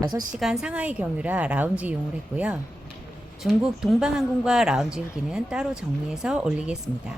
6시간 상하이 경유라 라운지 이용을 했고요. 중국 동방항공과 라운지 후기는 따로 정리해서 올리겠습니다.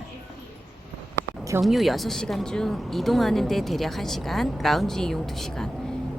경유 6시간 중 이동하는데 대략 1시간, 라운지 이용 2시간,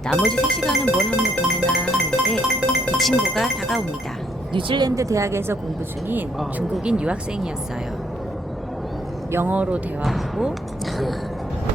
나머지 3시간은 뭘 하며 보내나 하는데 그 친구가 다가옵니다. 뉴질랜드 대학에서 공부 중인 중국인 유학생이었어요. 영어로 대화하고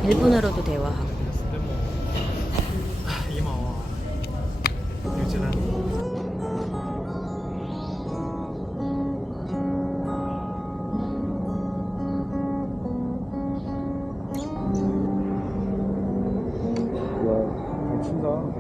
일본어로도 대화하고 지나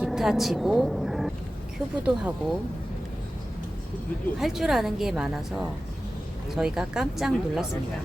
기타 치고 큐브도 하고 할 줄 아는 게 많아서 저희가 깜짝 놀랐습니다.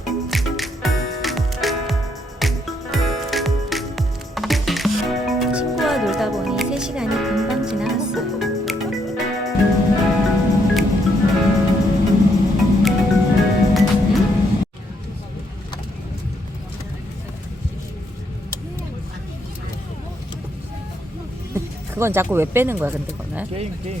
그건 자꾸 왜 빼는 거야, 근데 그거는? 게임, 게임.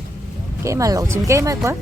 게임하려고? 지금 게임할 거야?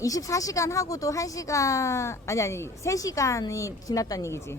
(24시간) 하고도 (1시간) 아니 아니 (3시간이) 지났다는 얘기지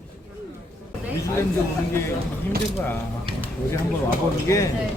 뉴질랜드 오는 게 힘든 거야. 여기 한번 와보는 게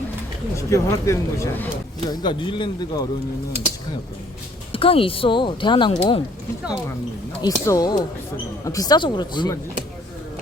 쉽게 허락되는 것이 아니야. 그러니까 뉴질랜드가 어려운 이유는 직항이 없거든. 직항이 있어 대한항공 거 있나? 있어 아, 비싸서 그렇지 얼마지?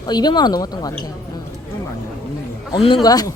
어, 200만 원 넘었던 것 같아 응. 거 아니야. 없는 거. 없는 거야?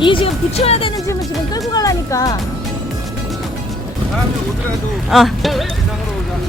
이 지금 붙여야 되는 짐을 지금 끌고 가려니까 다음에 오더라도 아 지상으로 오자.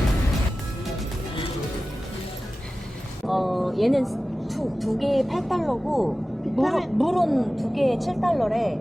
어, 얘는 두, 두 개에 8달러고 물은, 물은 두 개에 7달러래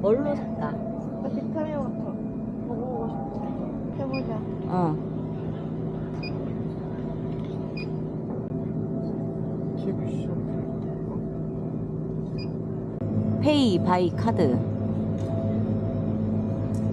뭘로 살까? 비타민 워터 먹어보고 싶어. 해보자. 어. 페이 바이 카드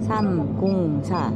304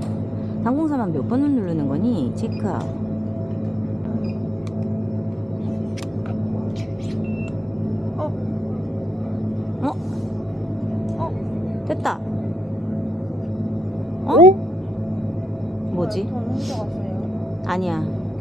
304만 몇 번을 누르는 거니? 체크아웃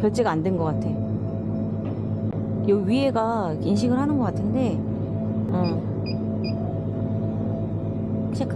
결제가 안 된 것 같아. 요 위에가 인식을 하는 것 같은데 응 체크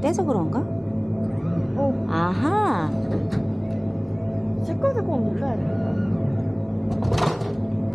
떼서 그런가? 어, 아하. 색깔 꼭 눌러야.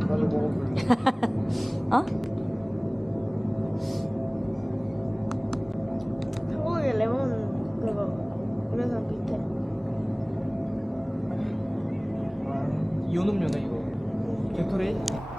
나도 먹어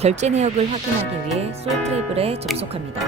결제 내역을 확인하기 위해 솔트레이블에 접속합니다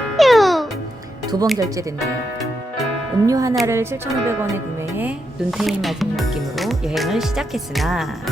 두 번 결제됐네요 음료 하나를 7,500원에 구매해 눈탱이 맞은 느낌으로 여행을 시작했으나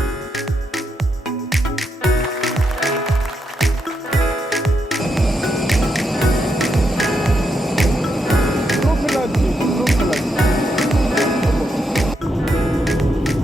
프로펠러지, 프로펠러지.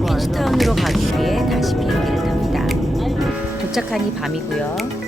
퀸즈타운으로 가기 위해 다시 비행기를 탑니다. 도착하니 밤이고요.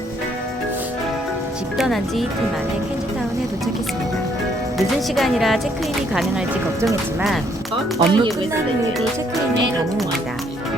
집 떠난 지 이틀 만에 퀸즈타운에 도착했습니다. 늦은 시간이라 체크인이 가능할지 걱정했지만 업무 끝난 후에도 체크인이 가능합니다.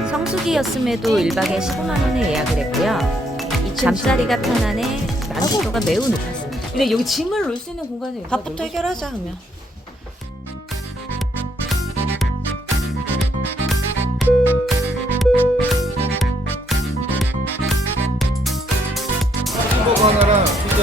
성수기였음에도 1박에 15만 원에 예약을 했고요. 잠자리가 편안해 만족도가 매우 높았습니다. 근데 여기 짐을 놓을 수 있는 공간이 밥부터 해결하자 그러면.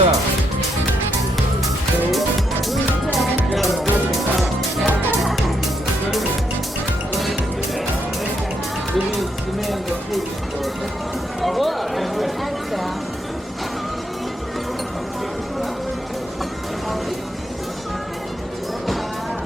자.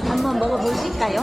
한번 먹어보실까요?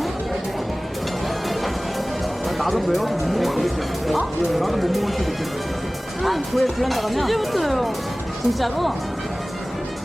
나는 매워서 못 먹겠어. 어? 나는 못 먹을 수도 있겠네. 아, 고에 불란다 가면? 이제부터요. 진짜로?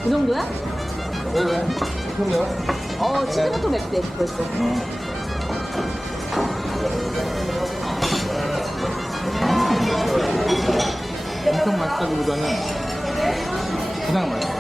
그 정도야? 왜 왜? 그럼요. 어, 치즈부터 맵대, 벌써. 엄청 맛있다기보다는 그냥 맛있어.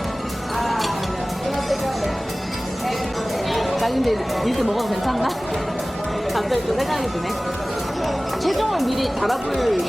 나 근데 이렇게 먹어도 괜찮나? 갑자기 또 생각이 드네. 체중을 미리 달아볼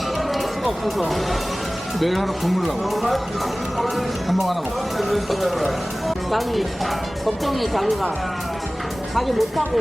수가 없어서. 내일 하루 굶으려고. 햄버거 하나 먹고. 자기, 걱정이 자기가 가지 못하고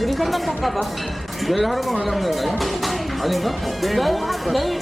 우리 생각 탈까봐. 내일 하루만 가자면 되나요? 아닌가? 내일, 하- 내일,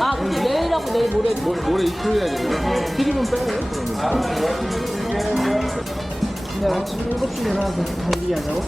아, 근데 내일하고 내일 모레. 모, 모레 이틀 해야 되거든. 기름은 빼요. 근데 아침 7시에 일어나서 달리기 하자고?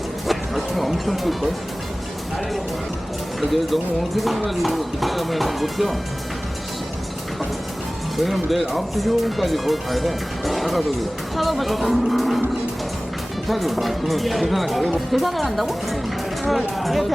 아침에 엄청? 근데 내일 너무 오늘 피곤해가지고 늦게 가면 못 뛰어. 왜냐면 내일 9시 15분까지 거기 가야 돼. 아까 저기. 사줘. 아, 그러면 계산을 잘해보 계산을 한다고? 이게 돼?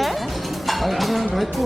아니 계산을 다 했고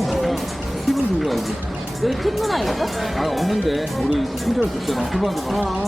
팁은 주고 가야지. 여기 팁 누나 있어? 아 없는데 우리 친절 줬잖아. 후반도 아,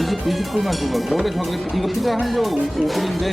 20, 20불만 주고 원래 저기 이거 피자 한 조각 5불인데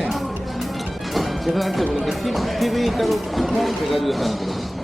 계산할 때 보니까 팁, 팁이 따로 포함돼가지고 계산하는 거거든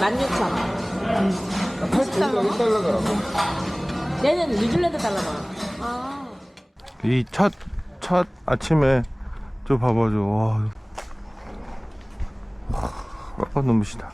16,000원. 8불가 1달러더라고 얘는 뉴질랜드 달러만. 아. 이 첫, 첫 아침에 저 봐봐줘. 와. 아빠 눈부시다.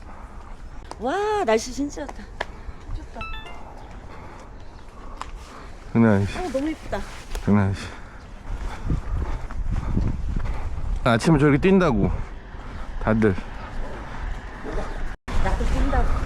와, 날씨 진짜 좋다. 장난 아니지. 어, 너무 이쁘다. 장난 아니지. 아침에 저렇게 뛴다고. 다들. 나도 뛴다고.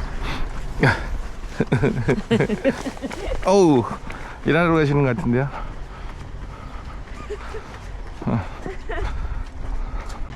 어우. 일하러 가시는 것 같은데요?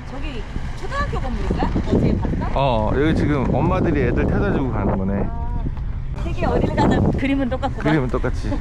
저기 초등학교 건물인가? 어제 봤나? 어, 여기 지금 엄마들이 애들 태워다 주고 가는 거네. 세계 어디를 가나 그림은 똑같고. 그림은 똑같이.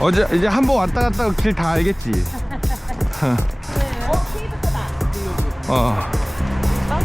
어제 이제 한 번 왔다 갔다 길 다 알겠지. 어.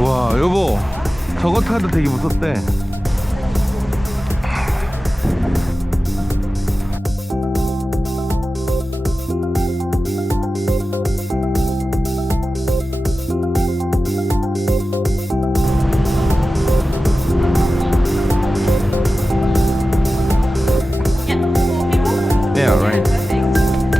와 여보 저거 타도 되게 무섭대.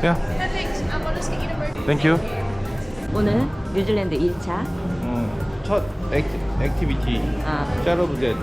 Just get you. 오늘 뉴질랜드 1차. 어, 첫 액티, 액티비티 아, 샤로브젯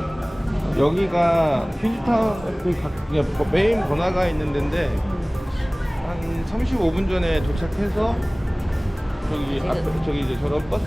여기가 휴지타운 그 각- 그냥 버- 메인 번화가에 있는 데인데 한 35분 전에 도착해서 저기 앞에 저기 이제 저런 버스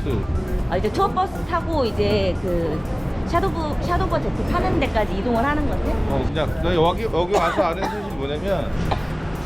아, 이제 투어 버스 타고 이제 그 샤도브 샤도버 제트 타는 데까지 이동을 하는 거지? 어 그냥 나 여기 여기 와서 아는 사실이 뭐냐면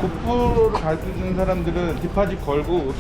고프로를 가르쳐 주는 사람들은 디파짓 걸고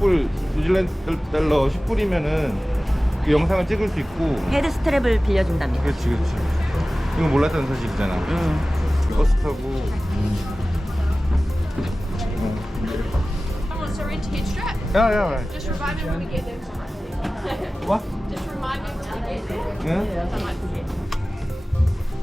10불 뉴질랜드 달러 10불이면은 그 영상을 찍을 수 있고 헤드 스트랩을 빌려준답니다. 그렇지 그렇지 이거 몰랐다는 사실이잖아 음. 버스 타고 Someone syringe head strap. 야야 Just remind me when we get there. 와? Just remind me when we get there. 응?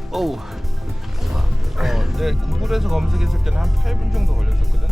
어우 어, 네, 구글에서 검색했을 때는 한 8분 정도 걸렸었거든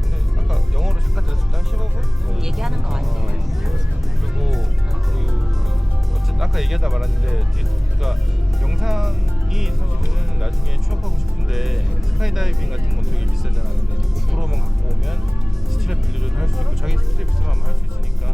근데 아까 영어로 잠깐 들었을 때 한 15분? 얘기하는 거 같아. 그리고 그 어쨌든 아까 얘기하다 말았는데 뒤- 그러니까 영상이 사실은 나중에 취업하고 싶은데 스카이다이빙 같은 건 되게 비싸잖아 근데 고프로만 갖고 오면 스트랩 빌려줘도 할수 있고 자기 스트랩 있으면 할 수 있으니까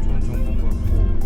그건 좋은 같고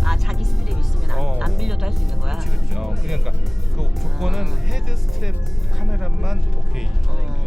아 자기 스트랩 있으면 안, 어. 안 빌려도 할 수 있는 거야? 그치, 그치. 어, 그러니까 그 조건은 아. 헤드 스트랩 카메라만 오케이. 어.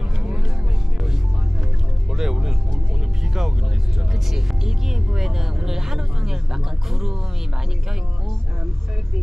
원래 오늘 오늘 비가 오기로 돼 있었잖아. 그치. 일기예보에는 오늘 하루 종일 약간 구름이 많이 껴있고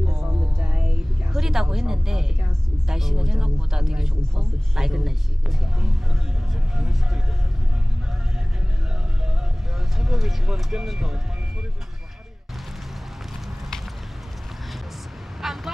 어, 흐리다고 했는데 날씨는 생각보다 되게 좋고 맑은 날씨. 어, 새벽에 주말에 깼는데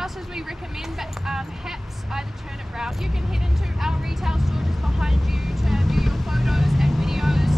Glasses we recommend, but um, perhaps either turn it round. You can head into our retail store just behind you to do your photos and videos,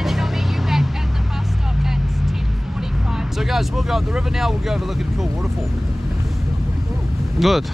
and then I'll meet you back at the bus stop at 10:45. So, guys, we'll go up the river now. We'll go have a look at a cool waterfall. Good.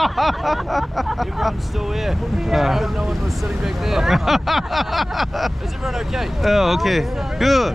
Everyone's still here. no one was sitting back there. Is everyone okay? 어, 오케이. 그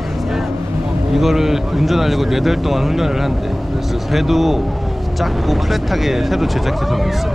이거를 운전하려고 네달 동안 훈련을 한대. 그래서 배도 작고 플랫하게 새로 제작해서 있어.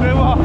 대박.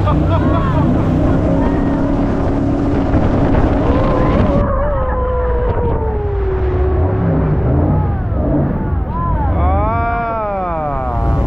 아.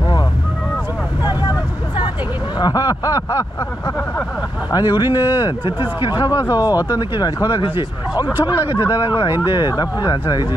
어. 아니 우리는 제트스키를 타봐서 어떤 느낌이 알지 거나 그지 엄청나게 대단한 건 아닌데 나쁘진 않잖아 그지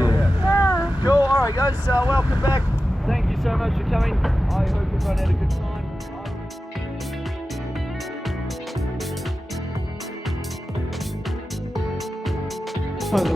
Cool. All right, guys. Uh, welcome back. Thank you so much for coming. I hope everyone had a good time.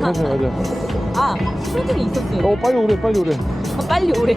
맞아 맞아 아 스로틀이 있었어요 어 빨리 오래 빨리 오래 어, 빨리 오래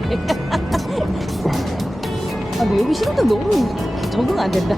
아 근데 여기 신호등 너무 적응 안 된다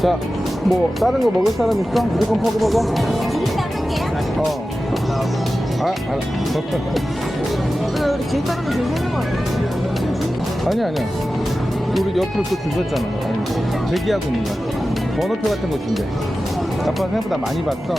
자 뭐 다른 거 먹을 사람 있어? 무조건 퍼그 먹어? 일단 할게요 어. 아, 알아. 우리 제일 다른 거 제일 생긴 거 같아. 아니야, 아니야. 우리 옆으로 또 주셨잖아. 아니, 대기하고 있는 거. 번호표 같은 거 준대. 아빠 생각보다 많이 봤어.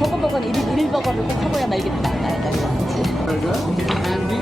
버거버거는 일, 일 버거를 꼭 하고야 말겠다 burger and the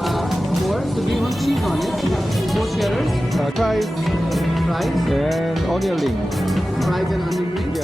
uh, more so want cheese on it fries and onion ring. fries and onion rings 야,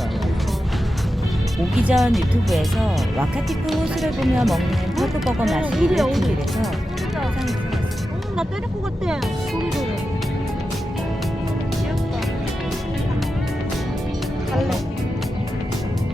오기 전 유튜브에서 와카티프 호수를 보며 먹는 버거버거 맛을 리뷰를 해서 세상에 들어왔어 어, 나 때릴 것 같아. 소리도. 귀엽다. 갈래.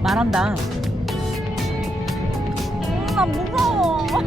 말한다 음, 나 무서워.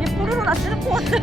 얘 부르르 나 때릴 것 같아.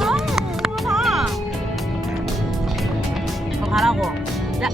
아, 무서워. 더 가라고 자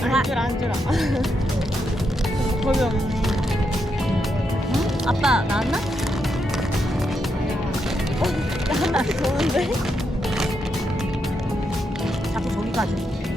앉으라, 앉으라. 거기 없네. 아빠 나왔나? 어, 나 좋은데? 자꾸 저기 가지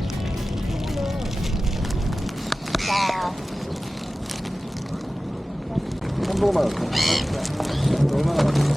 햄버거 맛없어. 얼마나 맛있어?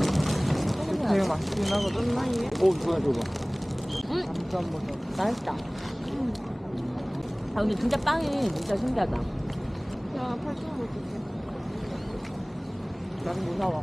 되게 맛있긴 하거든. 오, 이거야, 저거. 맛있다 아 근데 진짜 빵이 진짜 신기하다 야, 8천 원 줄게. 나는 무서워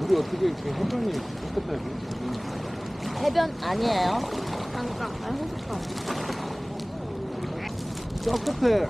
우리 어떻게 이렇게 해변이 똑같다지? 해변 아니에요 잠깐, 아, 해줄까? 저 끝에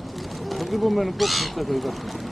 저기 보면은 꼭 진짜 저희 같은.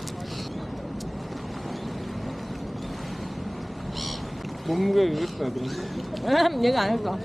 몸무게 이겼다, 그런데. 얘가 안 했어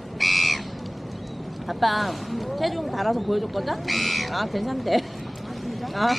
아빠 체중 달아서 보여줬거든? 아 괜찮대 아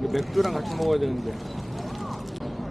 이거 맥주랑 같이 먹어야 되는데.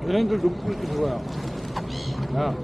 얘네들 게 그거야. 야,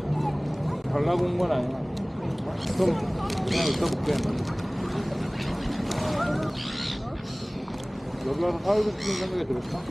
달라고 온 건 아니야. 그럼 그냥 이따 볼게. 여기 와서 살고 싶은 생각이 들었어?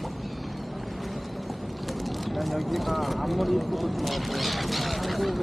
난 여기가 아무리 이쁘고 좋아도 한국에서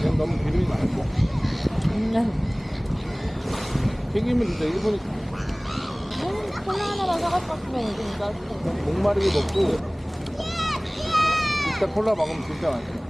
그냥 너무 기름이 많았어. 음, 튀김은 진짜 일본이 콜라 하나만 사갔었으면 진짜 목마르게 먹고 진짜 콜라 먹으면 진짜 맛있어.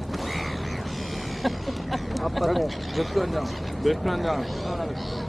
아빠는 맥주 한 잔, 맥주 한 잔, 시원하게.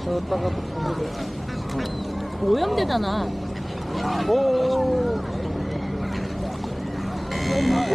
아, 저다가 오염되잖아 오,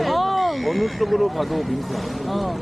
어, 어느 쪽으로 가도 민폐. 어.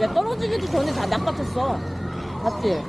야 떨어지기도 전에 다 낚아챘어 봤지?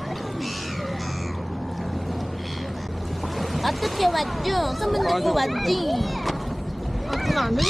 어떻게 왔죠? 소문 듣고 왔지? 아 그거 안 되는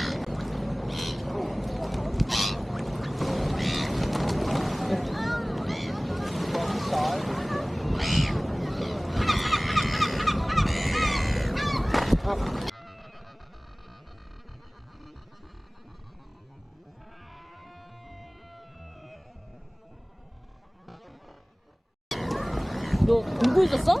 너 울고 있었어?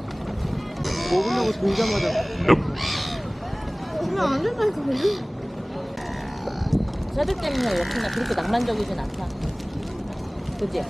먹으려고 들자마자 그러면 안 된다니까 그지? 새들 때문에 역시나 그렇게 낭만적이진 않다 그치?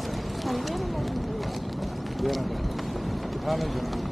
미안하다. 다음에 좀.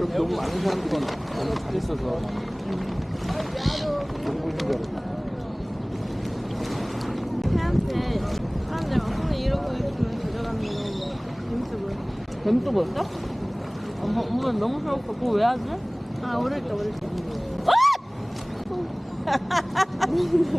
여기 너무 많은 사람들이 너무 잘 있어서 너무 힘들어 새한테 사람들 막 손을 이러고 거 재밌어 보여. 재밌어 보였어? 엄마, 엄마 너무 싫었어 그거 왜 하지? 아 어릴 때 어릴 때.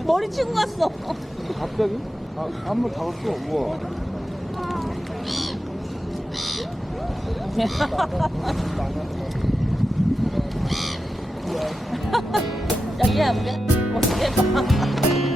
머리 치고 갔어 갑자기? 아, 한번 잡았어. 우와. 봐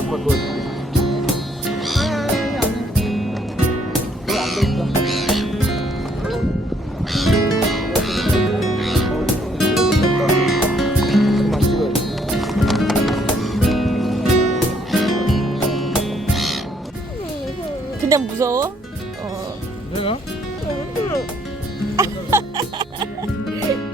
오빠 도